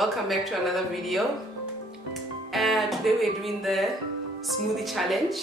welcome back to another video. And today we're doing the smoothie challenge.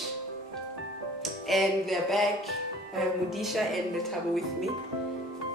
And we're back. I have Mudisha and Letabo with me.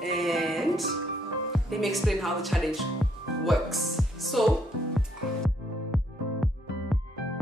And let me explain how the challenge works. So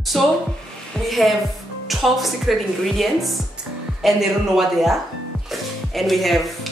so we have 12 secret ingredients and they don't know what they are. And we have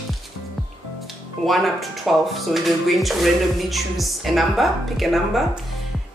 1 up to 12 so they're going to randomly choose a number pick a number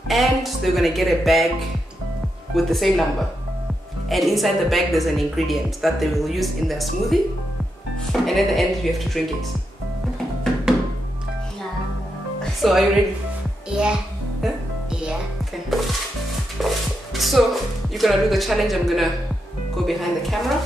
and they're going to get a bag with the same number and inside the bag there's an ingredient that they will use in their smoothie and at the end you have to drink it No. so are you ready Yeah. huh? Yeah. okay so you're gonna do the challenge i'm gonna go behind the camera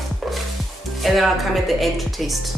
and then i'll come at the end to taste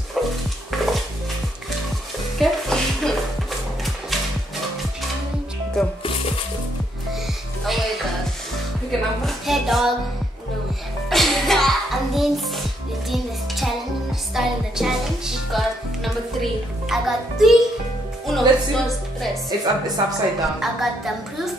go Oh my god. pick a number Hey dog. No. I'm doing, we're doing this challenge, starting the challenge. got number three. I got three. Uno, Let's see. dos, tres. it's up it's upside down I got them proof.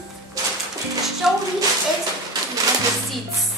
Show me it. Receipts.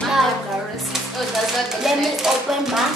Now, Now, receipts. Oh, does that let me open my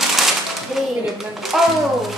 thing. oh Oh.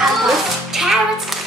I got carrots.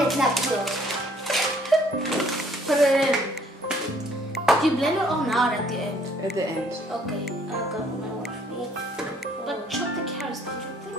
Oh. Not good. Put it in. You blend it all now or at the end. at the end Okay, I got my one. But chop the carrots, don't you think?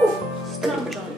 Ooh, stop, John.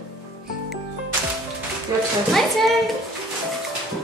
your turn My turn.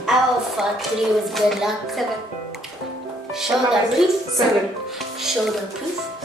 I will thought three with good luck. Seven. Shoulder What number the is it? proof. seven Shoulder proof.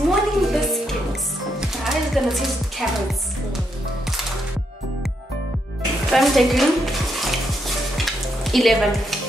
Morning biscuits. I'm gonna taste carrots. I'm taking 11.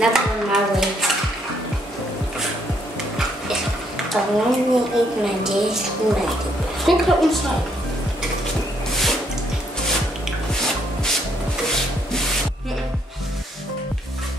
Not going my way. I want to eat my dish tonight. Think that inside.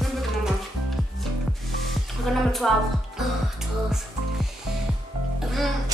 Remember the number. I got number 12. Oh, 12. Come on.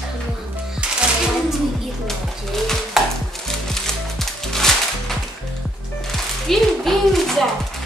I want to eat my dish. Green beans.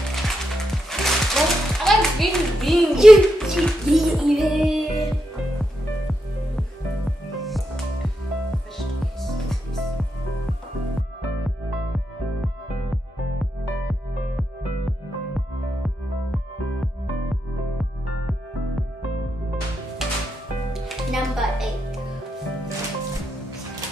Number 8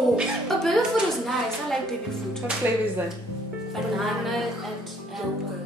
But baby food is nice. I like baby food. what flavor is that Banana and yogurt.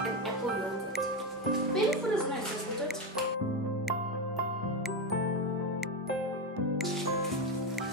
And apple yogurt. Baby food is nice, isn't it?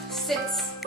Six.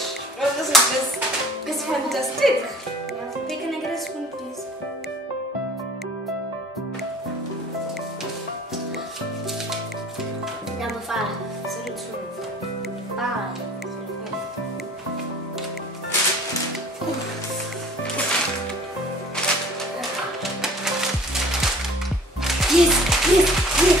Yes, yes, yes.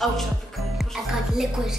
Oh, tropical. I got liquid.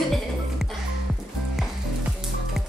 Look at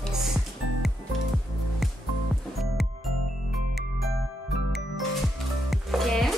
this. Okay.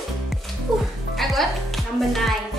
Ooh, I got number nine.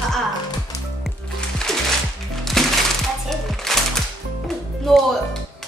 Uh-uh. That's heavy. No,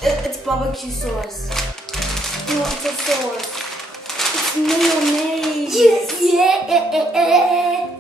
it, it's barbecue sauce. No, it's a sauce. It's mayonnaise. Yes, yeah. Eh, eh, eh,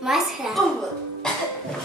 my hand. Oh, oh.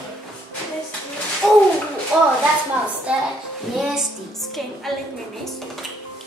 Oh, oh, that smells that nasty. Okay, I like mayonnaise.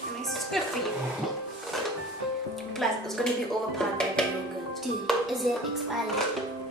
Mayonnaise is good for you. Plus, it's gonna be overpowered by the yogurt. Dude, is it expired?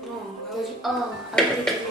No, oh, I'm thinking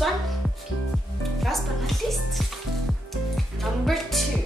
one. Last but not least, number two.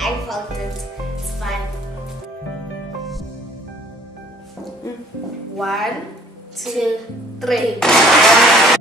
I it. Fine. Hmm. One, two, three.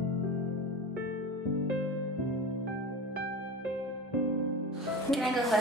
It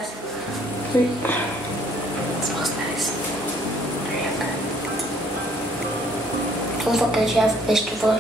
smells nice. Don't forget you have vegetable.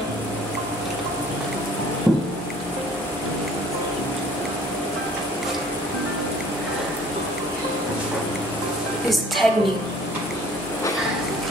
It's tangy.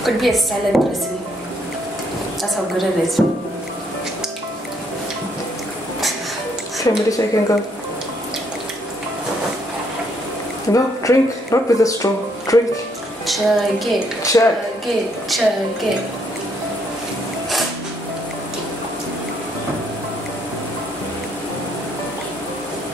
Could be a salad dressing. That's how good it is. You can go. No, drink. Not with a straw. Drink. Chug it. Chug. Chug it. Chug it.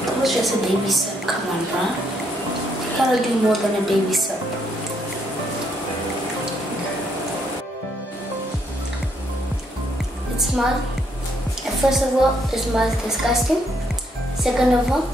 That was just a baby sip. Come on, bruh. You gotta do more than a baby sip. It smells, first of all, it smells disgusting. Second of all,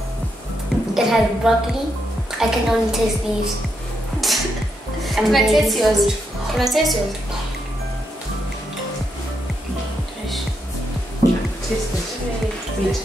it has broccoli. I can only taste leaves. Can I baby taste yours? Can I taste yours? Taste it. Wait.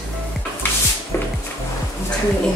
I'm coming in.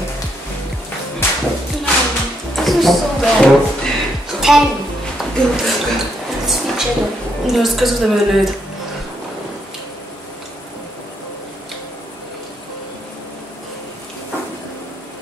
This is so bad. Tangy. Sweet cheddar. No, it's because of the mayonnaise.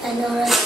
I know, right?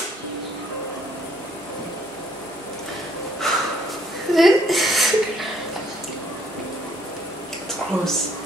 It's.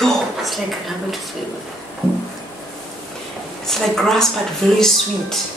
Yo, It's like rabbit flavor. it's like grass but very sweet.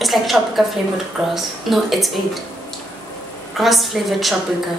It's like tropical flavored grass. No, it's it. Grass flavored tropical.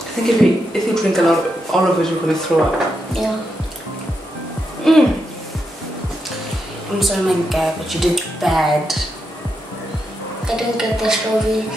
I think if you if you drink a lot, all of it, you're gonna throw up. Yeah. Mm. I'm sorry, my guy, but you did bad. I didn't get the strawberry.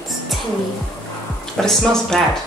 It's tangy. But it smells bad.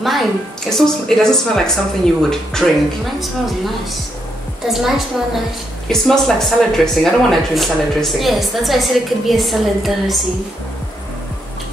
Mine. It smells, It doesn't smell like something you would drink. Mine smells nice. Does mine smell nice? It smells like salad dressing. I don't want to drink salad dressing. Yes, that's why I said it could be a salad dressing.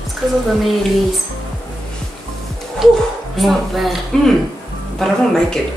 It's because of the mayonnaise. It's not bad. Mmm. But I don't like it.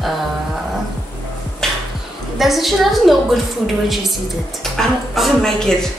Uh, there's she doesn't know good food when she sees it. I don't. I don't like it.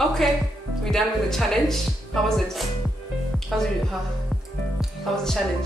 Okay, we're done with the challenge. How was it? How's you? How, how was the challenge?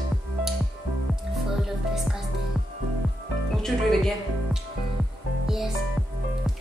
Full of disgusting. Would you do it again? Yes.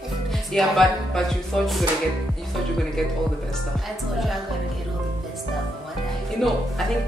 It was Yeah, but but you thought you were gonna get you thought you were gonna get all the best stuff. I told you I'm gonna get all the best stuff. What? You know, I think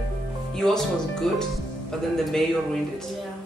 yours was good, but then the mayo ruined it. Yeah.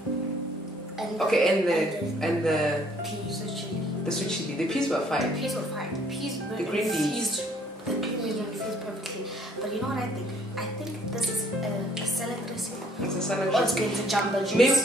And Okay, and the and the Peas and chili. the sweet chili, the peas were The fine. peas were fine. The peas were The green infused. The green beans were infused perfectly. But you know what I think? I think this is a, a salad dressing. It's a salad Or it's going to Jamba Juice. Maybe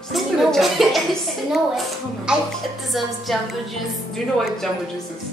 Stop you know the Jamba what? juice. you know what? I It deserves Jamba Juice. Do you know what Jamba Juice is?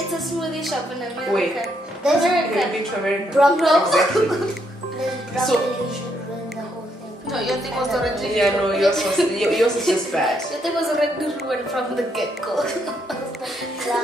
It's a smoothie shop in America. Wait. there's America. to America? Broccoli. Exactly. So- No, your thing was already. Yeah, no, yours was yours is just bad. Your thing was already ruined from the get go.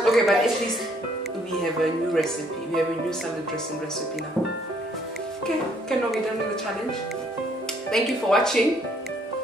Okay, but at least we have a new recipe. We have a new salad dressing recipe now. Okay, okay, now we're done with the challenge. Thank you for watching.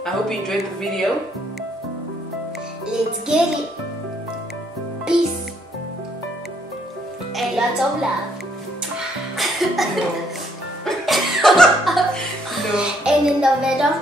I hope you enjoyed the video. Let's get it. Peace. And Lots of love. No. And in the middle,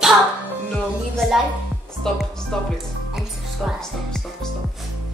pop. No. Leave a like Stop. Stop it. and Stop. subscribe. Stop. Stop. Stop.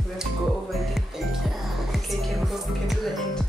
We have to go over again. Okay, can go? We can do the end.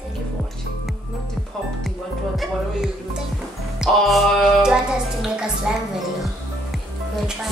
Thank you for watching. No, not the pop. The what? What? Whatever you do. Do you Uh, want us to make a slime video?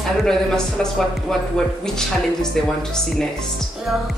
I don't know. They must tell us what, what, what, which challenges they want to see next. No,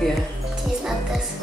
Yeah. please not this.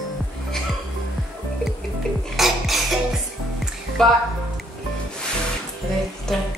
Later.